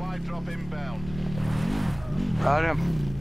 Supply drop inbound. Got him.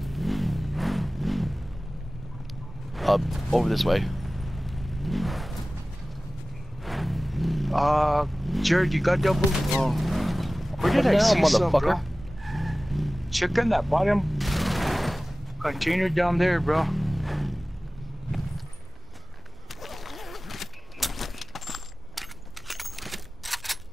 Up, over this way. Uh, Jared, you got double? Oh. Where did What I now, see some, bro? motherfucker? Check on that bottom container down there, bro.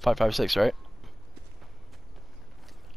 Five five six, right?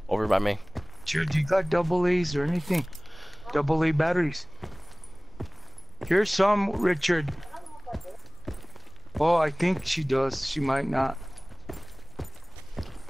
Over by me. Jared, you got double A's or anything? Double A batteries. Here's some, Richard. Oh, I think she does. She might not.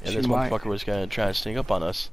Yeah, She this might. motherfucker was gonna try and sneak up on us.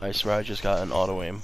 I swear I just got an auto aim.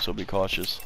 So be cautious.